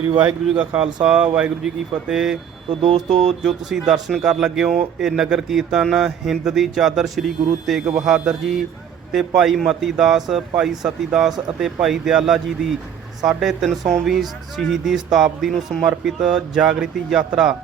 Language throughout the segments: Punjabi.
ਸ੍ਰੀ ਵਾਹਿਗੁਰੂ ਜੀ ਕਾ ਖਾਲਸਾ, ਵਾਹਿਗੁਰੂ ਜੀ ਕੀ ਫਤਿਹ। ਤੋ ਦੋਸਤੋ, ਜੋ ਤੁਸੀਂ ਦਰਸ਼ਨ ਕਰਨ ਲੱਗੇ ਹੋ, ਇਹ ਨਗਰ ਕੀਰਤਨ ਹਿੰਦ ਦੀ ਚਾਦਰ ਸ੍ਰੀ ਗੁਰੂ ਤੇਗ ਬਹਾਦਰ ਜੀ ਤੇ ਭਾਈ ਮਤੀ ਦਾਸ, ਭਾਈ ਸਤੀ ਦਾਸ ਅਤੇ ਭਾਈ ਦਿਆਲਾ ਜੀ ਦੀ 350ਵੀਂ ਸ਼ਹੀਦੀ ਸ਼ਤਾਬਦੀ ਨੂੰ ਸਮਰਪਿਤ ਜਾਗ੍ਰਿਤੀ ਯਾਤਰਾ,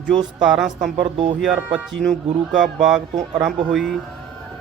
ਜੋ 17 ਸਤੰਬਰ 2025 ਨੂੰ ਗੁਰੂ ਕਾ ਬਾਗ ਤੋਂ ਆਰੰਭ ਹੋਈ।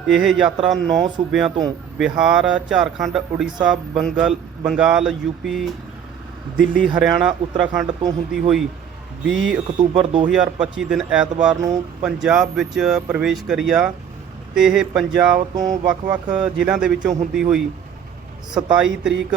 ਇਹ ਯਾਤਰਾ 9 ਸੂਬਿਆਂ ਤੋਂ ਬਿਹਾਰ, ਝਾਰਖੰਡ, ਉੜੀਸਾ, ਬੰਗਲ, ਬੰਗਾਲ ਯੂਪੀ ਦਿੱਲੀ, ਹਰਿਆਣਾ, ਉੱਤਰਾਖੰਡ ਤੋਂ ਹੁੰਦੀ ਹੋਈ 20 ਅਕਤੂਬਰ 2025 ਦਿਨ ਐਤਵਾਰ ਨੂੰ ਪੰਜਾਬ ਵਿੱਚ ਪ੍ਰਵੇਸ਼ ਕਰੀਆ ਤੇ ਇਹ ਪੰਜਾਬ ਤੋਂ ਵੱਖ-ਵੱਖ ਜ਼ਿਲ੍ਹਿਆਂ ਦੇ ਵਿੱਚੋਂ ਹੁੰਦੀ ਹੋਈ 27 ਤਰੀਕ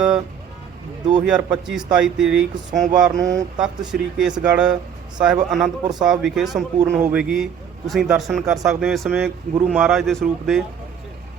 2025 27 ਤਰੀਕ ਸੋਮਵਾਰ ਨੂੰ ਤਖਤ ਸ੍ਰੀ ਕੇਸਗੜ੍ਹ ਸਾਹਿਬ ਅਨੰਦਪੁਰ ਸਾਹਿਬ ਵਿਖੇ ਸੰਪੂਰਨ ਹੋਵੇਗੀ। ਤੁਸੀਂ ਦਰਸ਼ਨ ਕਰ ਸਕਦੇ ਹੋ ਇਸ ਸਮੇਂ ਗੁਰੂ ਮਹਾਰਾਜ ਦੇ ਸਰੂਪ ਦੇ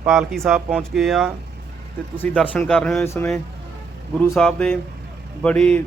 ਪਾਲਕੀ ਸਾਹਿਬ ਪਹੁੰਚ ਗਏ ਆ ਤੇ ਤੁਸੀਂ ਦਰਸ਼ਨ ਕਰ ਰਹੇ ਹੋ ਇਸ ਸਮੇਂ ਗੁਰੂ ਸਾਹਿਬ ਦੇ। ਬੜੀ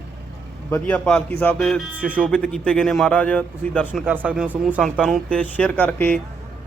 ਵਧੀਆ ਪਾਲਕੀ ਸਾਹਿਬ ਦੇ ਸੁਸ਼ੋਭਿਤ ਕੀਤੇ ਗਏ ਨੇ ਮਹਾਰਾਜ। ਤੁਸੀਂ ਦਰਸ਼ਨ ਕਰ ਸਕਦੇ ਹੋ ਸਮੂਹ ਸੰਗਤਾਂ ਨੂੰ ਤੇ ਸ਼ੇਅਰ ਕਰਕੇ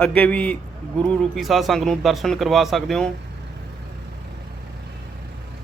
ਅੱਗੇ ਵੀ ਗੁਰੂ ਰੂਪੀ ਸਾਧ ਸੰਗ ਨੂੰ ਦਰਸ਼ਨ ਕਰਵਾ ਸਕਦੇ ਹੋ।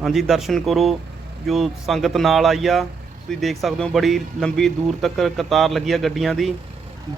ਹਾਂਜੀ, ਦਰਸ਼ਨ ਕਰੋ, ਜੋ ਸੰਗਤ ਨਾਲ ਆਈ ਆ, ਤੁਸੀਂ ਦੇਖ ਸਕਦੇ ਹੋ ਬੜੀ ਲੰਬੀ ਦੂਰ ਤੱਕ ਕਤਾਰ ਲੱਗੀ ਆ ਗੱਡੀਆਂ ਦੀ।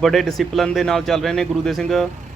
ਬੜੇ ਡਿਸਪਲਿਨ ਦੇ ਨਾਲ ਚੱਲ ਰਹੇ ਨੇ ਗੁਰੂ ਦੇ ਸਿੰਘ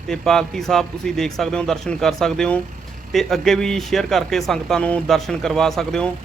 ਤੇ ਪਾਲਕੀ ਸਾਹਿਬ ਤੁਸੀਂ ਦੇਖ ਸਕਦੇ ਹੋ, ਦਰਸ਼ਨ ਕਰ ਸਕਦੇ ਹੋ ਤੇ ਅੱਗੇ ਵੀ ਸ਼ੇਅਰ ਕਰਕੇ ਸੰਗਤਾਂ ਨੂੰ ਦਰਸ਼ਨ ਕਰਵਾ ਸਕਦੇ ਹੋ।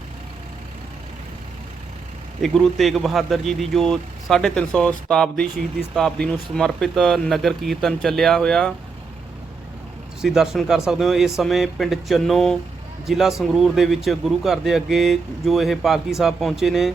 ਇਹ ਗੁਰੂ ਤੇਗ ਬਹਾਦਰ ਜੀ ਦੀ ਜੋ 350 ਸ਼ਤਾਬਦੀ ਸ਼ਹੀਦੀ ਸ਼ਤਾਬਦੀ ਨੂੰ ਸਮਰਪਿਤ ਨਗਰ ਕੀਰਤਨ ਚੱਲਿਆ ਹੋਇਆ, ਤੁਸੀਂ ਦਰਸ਼ਨ ਕਰ ਸਕਦੇ ਹੋ। ਇਸ ਸਮੇਂ ਪਿੰਡ ਚੰਨੋ ਜ਼ਿਲ੍ਹਾ ਸੰਗਰੂਰ ਦੇ ਵਿੱਚ ਗੁਰੂ ਘਰ ਦੇ ਅੱਗੇ ਜੋ ਇਹ ਪਾਲਕੀ ਸਾਹਿਬ ਪਹੁੰਚੇ ਨੇ,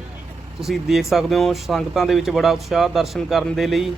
ਤੁਸੀਂ ਦੇਖ ਸਕਦੇ ਹੋ ਸੰਗਤਾਂ ਦੇ ਵਿੱਚ ਬੜਾ ਉਤਸ਼ਾਹ ਦਰਸ਼ਨ ਕਰਨ ਦੇ ਲਈ।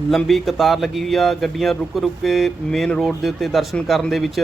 ਲੰਬੀ ਕਤਾਰ ਲੱਗੀ ਹੋਈ ਆ, ਗੱਡੀਆਂ ਰੁਕ ਰੁਕ ਕੇ ਮੇਨ ਰੋਡ ਦੇ ਉੱਤੇ ਦਰਸ਼ਨ ਕਰਨ ਦੇ ਵਿੱਚ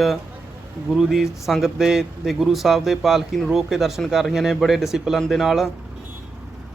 ਗੁਰੂ ਦੀ ਸੰਗਤ ਦੇ ਤੇ ਗੁਰੂ ਸਾਹਿਬ ਦੇ ਪਾਲਕੀ ਨੂੰ ਰੋਕ ਕੇ ਦਰਸ਼ਨ ਕਰ ਰਹੀਆਂ ਨੇ, ਬੜੇ ਡਿਸਪਲਨ ਦੇ ਨਾਲ।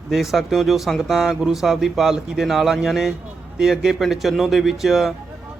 ਦੇਖ ਸਕਦੇ ਹੋ ਜੋ ਸੰਗਤਾਂ ਗੁਰੂ ਸਾਹਿਬ ਦੀ ਪਾਲਕੀ ਦੇ ਨਾਲ ਆਈਆਂ ਨੇ। ਤੇ ਅੱਗੇ ਪਿੰਡ ਚੰਨੋ ਦੇ ਵਿੱਚ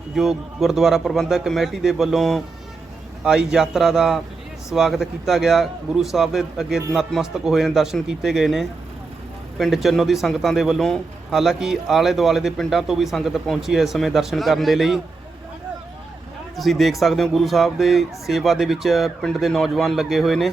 ਜੋ ਗੁਰਦੁਆਰਾ ਪ੍ਰਬੰਧਕ ਕਮੇਟੀ ਦੇ ਵੱਲੋਂ ਆਈ ਯਾਤਰਾ ਦਾ ਸਵਾਗਤ ਕੀਤਾ ਗਿਆ, ਗੁਰੂ ਸਾਹਿਬ ਦੇ ਅੱਗੇ ਨਤਮਸਤਕ ਹੋਏ ਨੇ, ਦਰਸ਼ਨ ਕੀਤੇ ਗਏ ਨੇ। ਪਿੰਡ ਚੰਨੋ ਦੀ ਸੰਗਤਾਂ ਦੇ ਵੱਲੋਂ, ਹਾਲਾਂਕਿ ਆਲੇ ਦੁਆਲੇ ਦੇ ਪਿੰਡਾਂ ਤੋਂ ਵੀ ਸੰਗਤ ਪਹੁੰਚੀ ਹੈ ਇਸ ਸਮੇਂ ਦਰਸ਼ਨ ਕਰਨ ਦੇ ਲਈ। ਤੁਸੀਂ ਦੇਖ ਸਕਦੇ ਹੋ ਗੁਰੂ ਸਾਹਿਬ ਦੇ ਸੇਵਾ ਦੇ ਵਿੱਚ ਪਿੰਡ ਦੇ ਨੌਜਵਾਨ ਲੱਗੇ ਹੋਏ ਨੇ।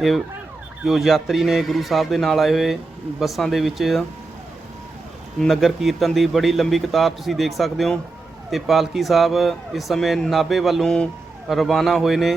ਇਹ ਜੋ ਯਾਤਰੀ ਨੇ ਗੁਰੂ ਸਾਹਿਬ ਦੇ ਨਾਲ ਆਏ ਹੋਏ ਬੱਸਾਂ ਦੇ ਵਿੱਚ ਨਗਰ ਕੀਰਤਨ ਦੀ ਬੜੀ ਲੰਬੀ ਕਤਾਰ ਤੁਸੀਂ ਦੇਖ ਸਕਦੇ ਹੋ ਤੇ ਪਾਲਕੀ ਸਾਹਿਬ ਇਸ ਸਮੇਂ ਨਾਭੇ ਵੱਲੋਂ ਰਵਾਨਾ ਹੋਏ ਨੇ।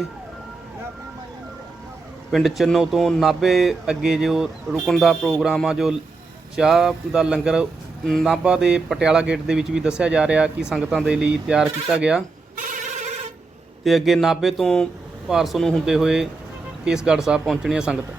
ਪਿੰਡ ਚੰਨੋ ਤੋਂ ਨਾਭੇ ਅੱਗੇ ਜੋ ਰੁਕਣ ਦਾ ਪ੍ਰੋਗਰਾਮ ਆ, ਜੋ ਚਾਹ ਦਾ ਲੰਗਰ ਨਾਭਾ ਦੇ ਪਟਿਆਲਾ ਗੇਟ ਦੇ ਵਿੱਚ ਵੀ ਦੱਸਿਆ ਜਾ ਰਿਹਾ ਕਿ ਸੰਗਤਾਂ ਦੇ ਲਈ ਤਿਆਰ ਕੀਤਾ ਗਿਆ। ਤੇ ਅੱਗੇ ਨਾਭੇ ਤੋਂ ਭਾਰਸੋਂ ਨੂੰ ਹੁੰਦੇ ਹੋਏ ਕੇਸਗੜ੍ਹ ਸਾਹਿਬ ਪਹੁੰਚਣੀਆਂ ਸੰਗਤਾਂ।